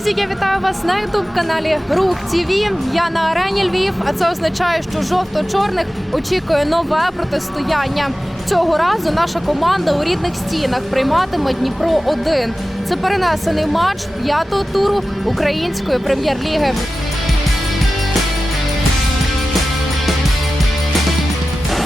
Друзі, я вітаю вас на ютуб каналі Рух ТВ. Я на арені Львів, а це означає, що жовто-чорних очікує нове протистояння. Цього разу наша команда у рідних стінах прийматиме Дніпро 1 Це перенесений матч п'ятого туру української прем'єр-ліги.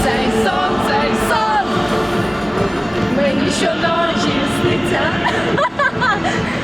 Цей сон, цей сон мені щоночі сниться.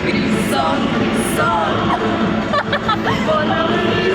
Крізь сон, сон, вона мені.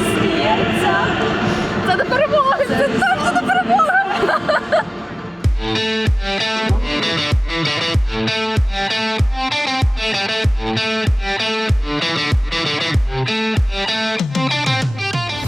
Це до перемоги! Це точно до перемоги!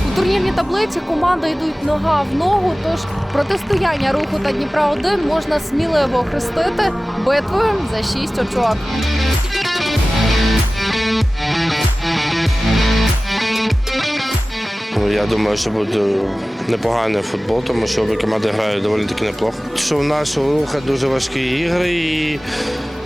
У турнірній таблиці команди йдуть нога в ногу, тож протистояння руху та Дніпра 1 можна сміливо охрестити битвою за шість очок. Ну, Я думаю, що буде непоганий футбол, тому що обі команди грають доволі таки неплохо. Що в нашого руха дуже важкі ігри, і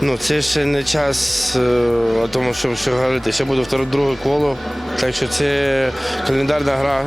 ну, це ще не час, е, тому що, що говорити, ще буде вторе друге коло. Так що це календарна гра.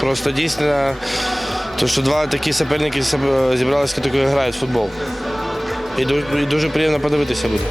Просто дійсно, то, що два такі суперники зібралися, які грають в футбол. І дуже приємно подивитися буде.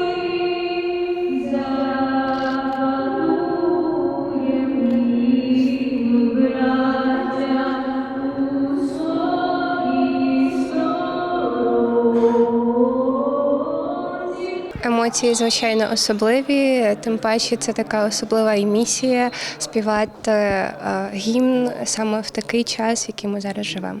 Емоції, звичайно, особливі. Тим паче, це така особлива і місія співати е, гімн саме в такий час, в який ми зараз живемо.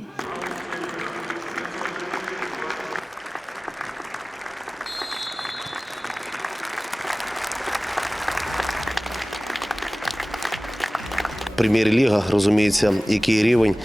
Прем'єр-ліга, розуміється, який рівень.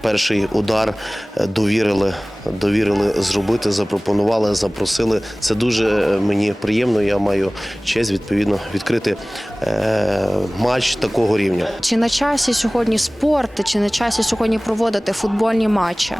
Перший удар е, довірили, довірили зробити, запропонували, запросили. Це дуже е, мені приємно. Я маю честь відповідно відкрити е, матч такого рівня. Чи на часі сьогодні спорт, чи на часі сьогодні проводити футбольні матчі?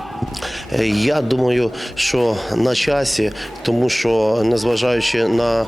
Я думаю, що на часі, тому що незважаючи на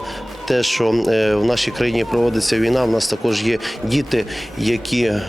те, що е, в нашій країні проводиться війна, в нас також є діти, які е,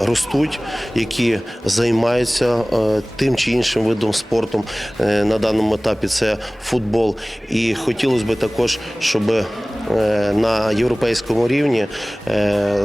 ростуть, які займаються е, тим чи іншим видом спорту. На даному етапі це футбол. І хотілося б також, щоб на європейському рівні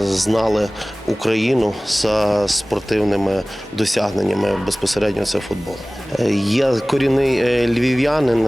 знали Україну за спортивними досягненнями. Безпосередньо це футбол. Я корінний львів'янин.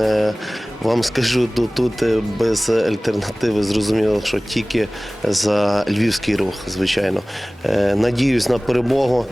Вам скажу тут е, без альтернативи зрозуміло, що тільки за львівський рух, звичайно. Е, Надіюсь на перемогу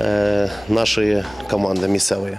е, нашої команди місцевої.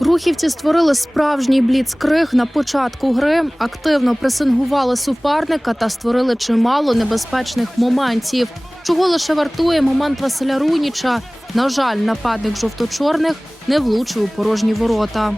Рухівці створили справжній бліцкриг на початку гри, активно пресингували суперника та створили чимало небезпечних моментів. Чого лише вартує момент Василя Руніча. На жаль, нападник жовто-чорних не влучив у порожні ворота.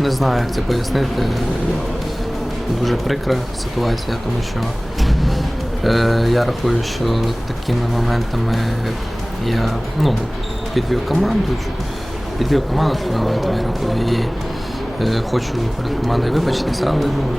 Не знаю, як це пояснити. Дуже прикра ситуація, тому що е, я рахую, що такими моментами я ну, підвів команду, підвів команду такими моментами, я рахую, і е, хочу перед командою вибачитися, але ну,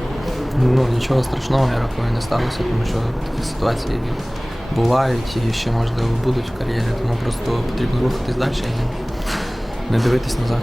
ну, нічого страшного, я рахую, не сталося, тому що такі ситуації бувають і ще можливо будуть в кар'єрі, тому просто потрібно рухатись далі і не дивитись назад.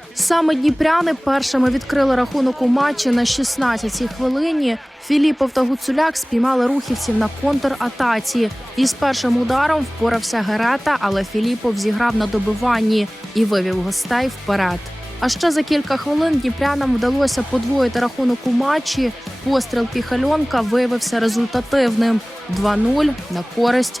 Саме дніпряни першими відкрили рахунок у матчі на 16-й хвилині. Філіпов та Гуцуляк спіймали рухівців на контратаці. І з першим ударом впорався Герета, але Філіпов зіграв на добиванні і вивів гостей вперед. А ще за кілька хвилин дніпрянам вдалося подвоїти рахунок у матчі. Постріл Піхальонка виявився результативним 2-0 на користь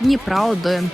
Дніпра 1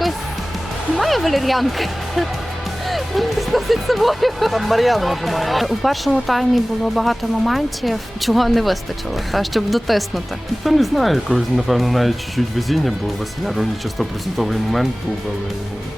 Ось немає валер'янки. У першому таймі було багато моментів, чого не вистачило, та щоб дотиснути. Та не знаю, якогось, напевно, навіть чуть-чуть везіння, бо Василя Роніча 100% момент був, але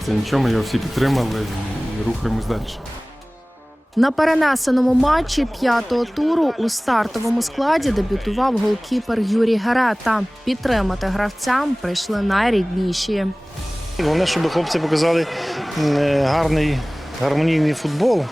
це нічого, ми його всі підтримали і рухаємось далі. На перенесеному матчі п'ятого туру у стартовому складі дебютував голкіпер Юрій Герета. Підтримати гравцям прийшли найрідніші. Головне, щоб хлопці показали е, гарний гармонійний футбол.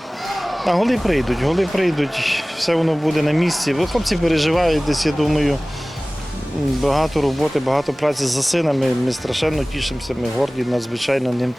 А голи прийдуть, голи прийдуть, все воно буде на місці. Бо хлопці переживають десь, я думаю, багато роботи, багато праці за синами. Ми страшенно тішимося, ми горді надзвичайно ним,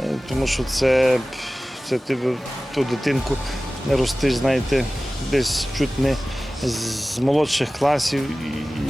е, тому що це, це ти ту дитинку не ростиш, знаєте, десь чуть не з молодших класів,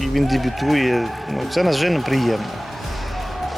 і він дебютує. Ну, це надзвичайно приємно.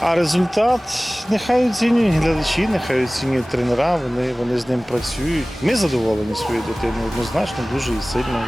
А результат нехай оцінюють глядачі, нехай оцінюють тренера, вони, вони з ним працюють. Ми задоволені своєю дитиною, однозначно, дуже і сильно.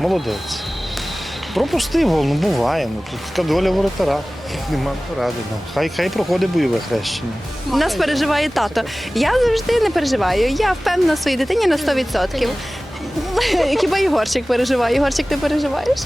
Молодець. Пропустив гол, ну буває. Ну, тут така доля воротара. Нема поради. Ну. Хай, хай проходить бойове хрещення. Нас переживає тато. Я завжди не переживаю. Я впевнена в своїй дитині на 100%. Хіба Ігорчик переживає? Ігорчик, ти переживаєш?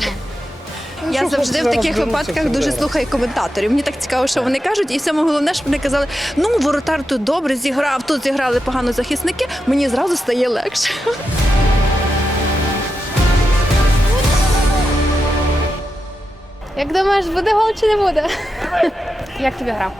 Я що, завжди в таких випадках дуже слухаю коментаторів. Мені так цікаво, що вони кажуть. І саме головне, щоб вони казали, ну воротар тут добре зіграв, тут зіграли погано захисники. Мені зразу стає легше. Як думаєш, буде гол чи не буде? Як тобі гра?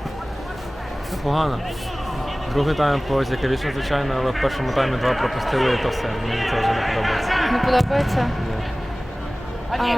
Погано. Другий тайм поцікавіше, звичайно, але в першому таймі два пропустили, і то все. Мені це вже не подобається. Не подобається? Ні.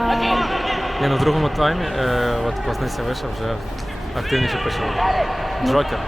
Ні, ну в другому таймі е, от класниця вийшов, вже активніше почав. Джокер.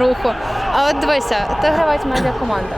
руху. А от дивися, ти гравець медіакоманди.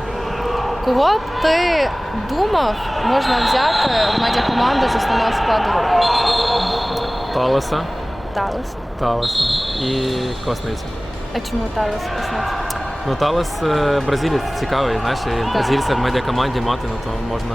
Кого б ти думав можна взяти в медіакоманду з основного складу руху? Талеса, Талес. Талеса і класниця. А чому Талес Косниць? Ну, Талес е, бразилець цікавий, знаєш, і бразильця в медіакоманді мати, ну то можна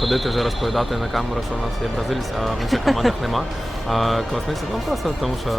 ходити вже розповідати на камеру, що у нас є бразилець, а в інших командах нема. А класниця, ну просто тому що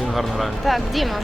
він гарно грає. Так, Діма,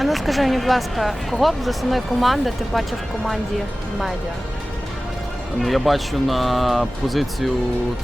а ну скажи мені, будь ласка, кого б з основної команди ти бачив в команді медіа? Ну, я бачу на позицію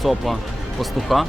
ЦОПа пастуха.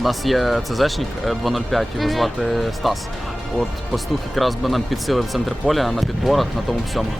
У нас є ЦЗшник е, 205, його звати Стас. От пастух якраз би нам підсилив центр поля на підборах, на тому всьому.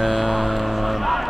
Е,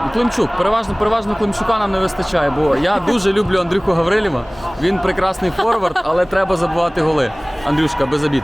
ну, Климчук, переважно, переважно Климчука нам не вистачає, бо я дуже люблю Андрюху Гаврилєва. Він прекрасний форвард, але треба забивати голи. Андрюшка, без обід.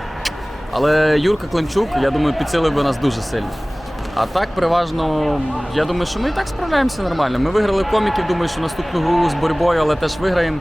Але Юрка Климчук, я думаю, підсилив би нас дуже сильно. А так, переважно, я думаю, що ми і так справляємося нормально. Ми виграли коміків, думаю, що наступну гру з боротьбою, але теж виграємо.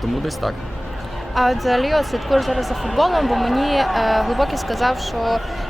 Тому десь так. А от взагалі от слідкуєш зараз за футболом, бо мені е, глибокий сказав, що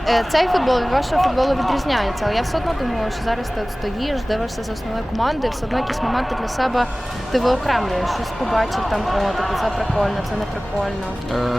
е, цей футбол від вашого футболу відрізняється. Але я все одно думаю, що зараз ти от стоїш, дивишся за основною командою, все одно якісь моменти для себе ти виокремлюєш, щось побачив там, о, типу, це прикольно, це не прикольно.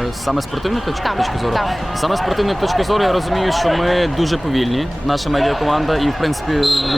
Е, саме з спортивної точки, зору. так. Саме з спортивної точки зору я розумію, що ми дуже повільні, наша медіакоманда, і в принципі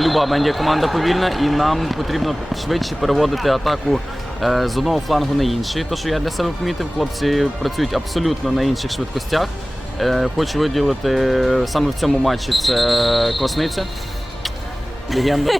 люба медіакоманда повільна, і нам потрібно швидше переводити атаку з одного флангу на інший. То, що я для себе помітив, хлопці працюють абсолютно на інших швидкостях. Е, хочу виділити саме в цьому матчі це Квасниця. Легенда.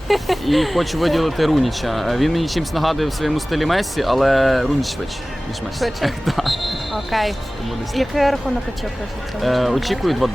І хочу виділити Руніча. Е, Він мені чимось нагадує в своєму стилі Месі, але Руніч швидше, ніж Месі. Швидше? Так, Окей. тому. Який рахунок очікуєш? Е, очікую 2-2.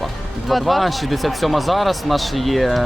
2-2, 67 зараз. У нас ще є,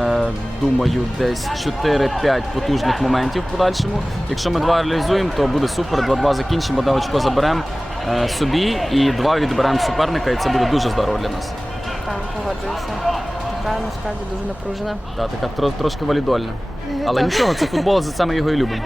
думаю, десь 4-5 потужних моментів в подальшому. Якщо ми два реалізуємо, то буде супер. 2-2 закінчимо, одне очко заберемо е, собі і два відберемо суперника, і це буде дуже здорово для нас. Так, погоджуюся. Гра насправді дуже напружена. Та, така трошки валідольна. Але нічого, це футбол, за це ми його і любимо.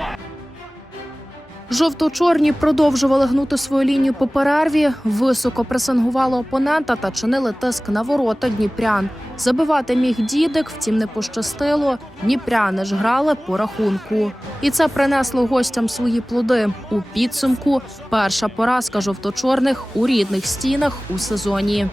Жовто-чорні продовжували гнути свою лінію по перерві, високо пресингували опонента та чинили тиск на ворота Дніпрян. Забивати міг дідик, втім не пощастило. Дніпряни ж грали по рахунку. І це принесло гостям свої плоди. У підсумку перша поразка жовто-чорних у рідних стінах у сезоні.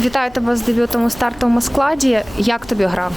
Вітаю тебе з дебютом у стартовому складі. Як тобі гра?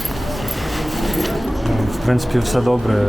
В принципі, все добре,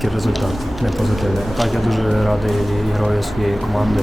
тільки результат не позитивний. А так я дуже радий герою своєї команди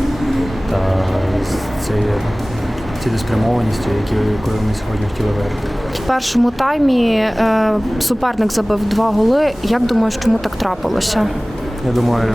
та це є цілеспрямованістю, якою ми сьогодні хотіли виграти. В першому таймі е, суперник забив два голи. Як думаєш, чому так трапилося? Я думаю,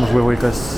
можливо, якась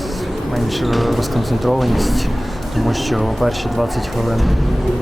менша розконцентрованість, тому що перші 20 хвилин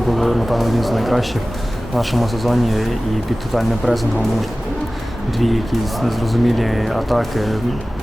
були, напевно, одні з найкращих в нашому сезоні і під тотальним пресингом дві якісь незрозумілі атаки.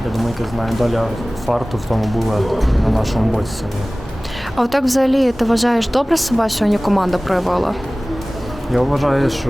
Я думаю, якась знаю, доля фарту в тому була на нашому боці сьогодні. А отак взагалі ти вважаєш, добре себе сьогодні команда проявила? Я вважаю, що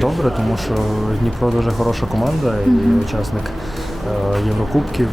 добре, тому що Дніпро дуже хороша команда і учасник е, Єврокубків.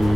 І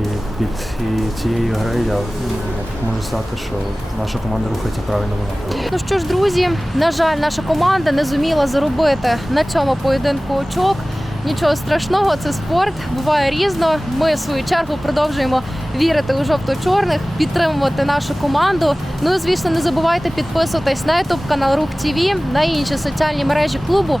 під цією гри я ну, можу сказати, що наша команда рухається правильно напрямку. Ну що ж, друзі, на жаль, наша команда не зуміла заробити на цьому поєдинку очок. Нічого страшного, це спорт, буває різно. Ми в свою чергу продовжуємо вірити у жовто-чорних, підтримувати нашу команду. Ну і звісно, не забувайте підписуватись на youtube канал Рух ТВ, на інші соціальні мережі клубу.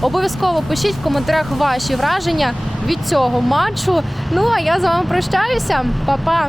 Обов'язково пишіть в коментарях ваші враження від цього матчу. Ну а я з вами прощаюся. Па-па!